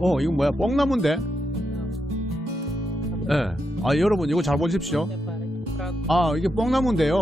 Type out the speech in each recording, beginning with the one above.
어 이거 뭐야 뽕나무인데? 예. 네. 아 여러분 이거 잘 보십시오. 아 이게 뽕나무인데요.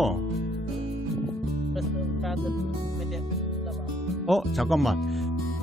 어 잠깐만.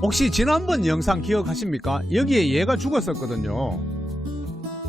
혹시 지난번 영상 기억하십니까? 여기에 얘가 죽었었거든요.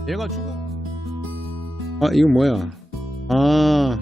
얘가 죽어. 아 이거 뭐야? 아,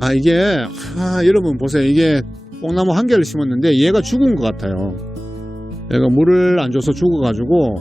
아 이게 아 여러분 보세요. 이게 뽕나무 한 개를 심었는데 얘가 죽은 것 같아요. 얘가 물을 안 줘서 죽어가지고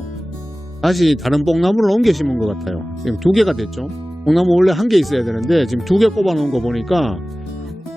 다시 다른 뽕나무를 옮겨 심은 것 같아요. 지금 두 개가 됐죠. 뽕나무 원래 한 개 있어야 되는데 지금 두 개 꼽아 놓은 거 보니까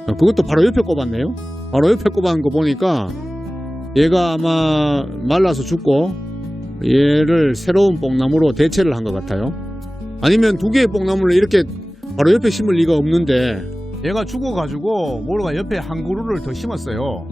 어, 그것도 바로 옆에 꼽았네요. 바로 옆에 꼽아 놓은 거 보니까 얘가 아마 말라서 죽고 얘를 새로운 뽕나무로 대체를 한 것 같아요. 아니면 두 개의 뽕나무를 이렇게 바로 옆에 심을 리가 없는데 얘가 죽어가지고 모르가 옆에 한 그루를 더 심었어요.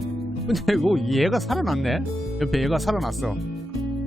근데 뭐 얘가 살아났네. 옆에 얘가 살아났어.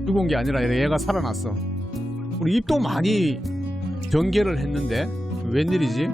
죽은 게 아니라 얘가 살아났어. 우리 잎도 많이 전개를 했는데 웬일이지?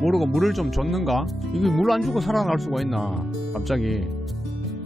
모르가 물을 좀 줬는가? 이게 물 안 주고 살아날 수가 있나? 갑자기.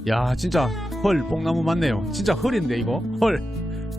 야 진짜 헐 뽕나무 맞네요. 진짜 헐인데 이거 헐.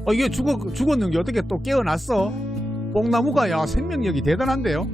어, 이게 죽어 죽었는 게 어떻게 또 깨어났어? 뽕나무가 야 생명력이 대단한데요.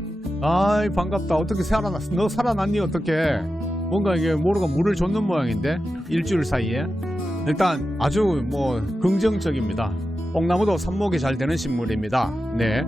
아이 반갑다. 어떻게 살아났어? 너 살아났니 어떻게? 뭔가 이게 모르가 물을 줬는 모양인데 일주일 사이에 일단 아주 뭐 긍정적입니다. 뽕나무도 삽목이 잘 되는 식물입니다. 네.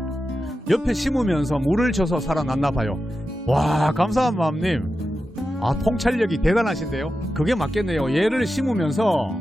옆에 심으면서 물을 줘서 살아났나 봐요. 와 감사한 마음님. 아 통찰력이 대단하신데요. 그게 맞겠네요. 얘를 심으면서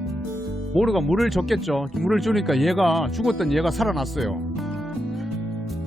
모르가 물을 줬겠죠. 물을 주니까 얘가 죽었던 얘가 살아났어요.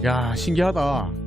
야 신기하다.